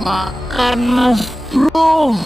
Makan bro.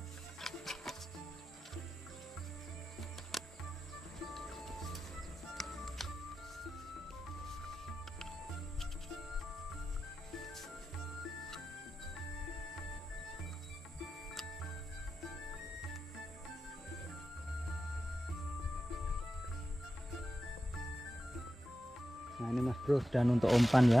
Nah ini mas bro dan untuk umpan ya.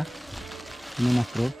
Ini mas bro.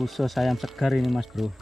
Usus ayam segar ini mas bro.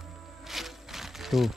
Tuh.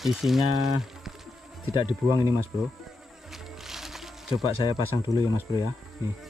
Isinya Tidak dibuang ini mas bro. Coba saya pasang dulu ya mas bro ya. Nih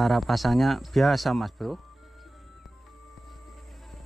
cara pasangnya biasa mas bro.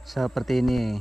Seperti ini.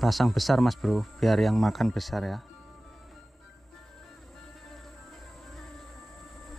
Pasang besar mas bro biar yang makan besar ya.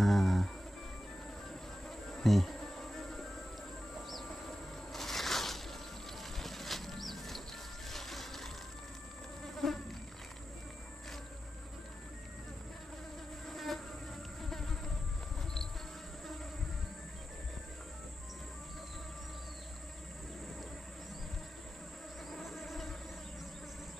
Nah. Nih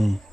nih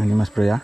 ini mas bro ya.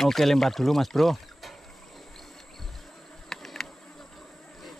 Oke lempar dulu mas bro.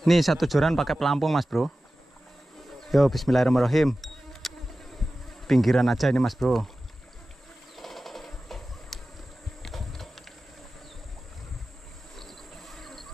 Ini satu joran pakai pelampung mas bro. Yo bismillahirrahmanirrahim. Pinggiran aja ini mas bro.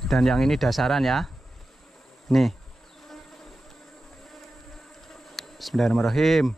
Dan yang ini dasaran ya Nih. Bismillahirrahmanirrahim.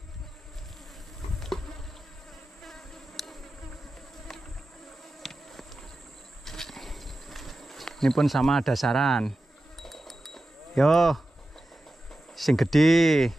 Ini pun sama dasaran. Yo. Sing gede.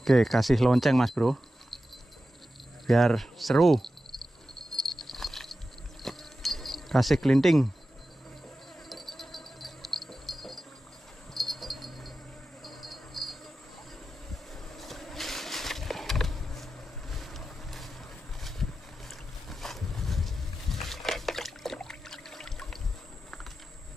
Oke, kasih lonceng Mas Bro. Biar seru kasih kelinting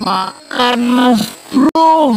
Makan mas bro.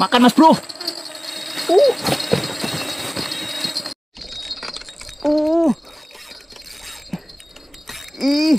Makan mas bro. Uh. Ih.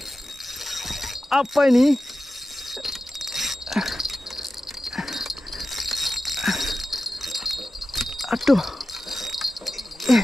Apa ini? Aduh. Eh.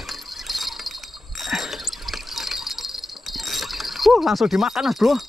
Uh, langsung dimakan, Mas, Bro.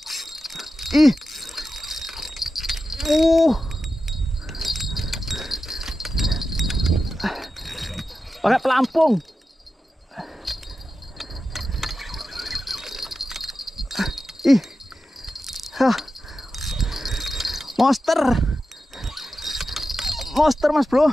Ih. Uh. Pakai pelampung. Ih. Hah. Monster. Monster, Mas, Bro.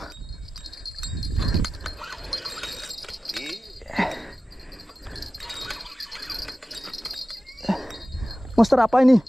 Monster apa ini?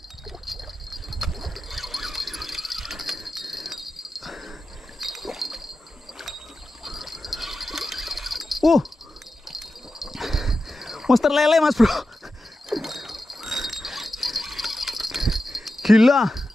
Uh. Monster lele, Mas, Bro. Gila.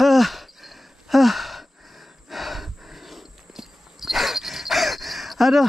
Ah. Aduh.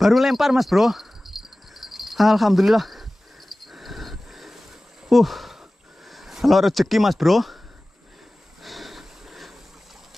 Baru lempar, Mas, Bro. Alhamdulillah. Uh. Kalau rezeki mas bro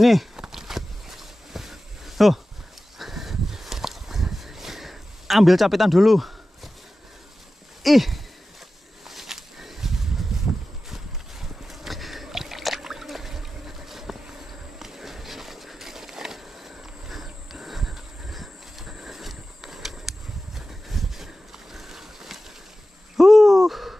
Nih Tuh Ambil capitan dulu Ih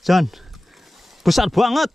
John besar banget.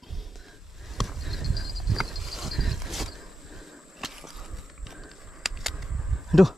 Aduh.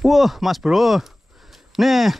Wah mas bro. Nih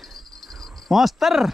monster.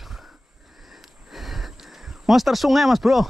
Monster sungai mas bro.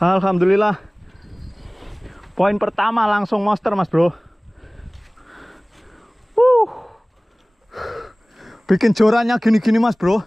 Alhamdulillah Poin pertama langsung monster mas bro. Uh. Bikin jorannya gini-gini mas bro.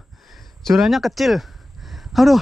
Jorannya kecil. Aduh.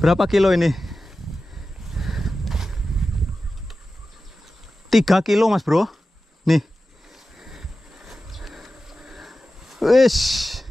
Berapa kilo ini? 3 kilo mas bro. Nih. Wish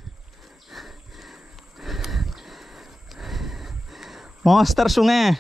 monster sungai.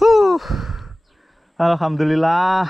Uh. Alhamdulillah.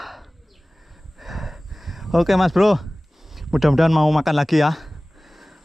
Oke mas bro. Mudah-mudahan mau makan lagi ya.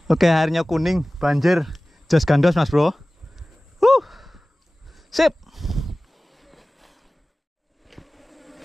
Oke airnya kuning. Banjir. Jas gandos mas bro. Uh. sip.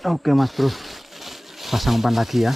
Oke mas bro. Pasang umpan lagi ya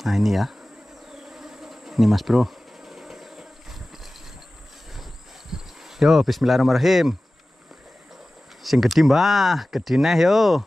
Nah ini ya. Ini mas bro. Yo bismillahirrahmanirrahim. Sing gede mbah, gede neh yo.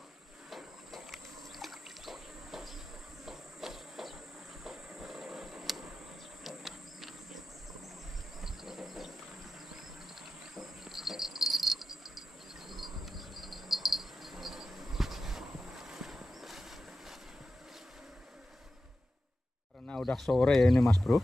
Udah sore ini mas bro.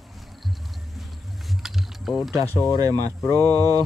Udah sore mas bro.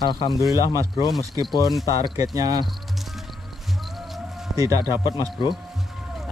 Alhamdulillah mas bro meskipun targetnya tidak dapat mas bro.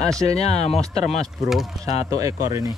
Hasilnya monster mas bro Satu ekor ini.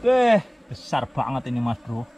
Eh besar banget ini mas bro.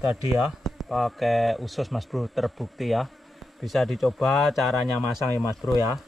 Tadi ya pakai usus mas bro terbukti ya. Bisa dicoba caranya masang ya mas bro ya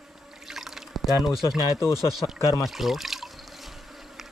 dan ususnya itu usus segar mas bro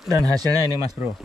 dan hasilnya ini mas bro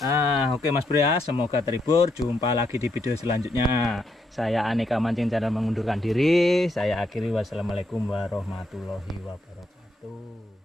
Ah, oke Mas Bro ya, semoga terhibur. Jumpa lagi di video selanjutnya. Saya Aneka Mancing Channel mengundurkan diri. Saya akhiri wassalamualaikum warahmatullahi wabarakatuh.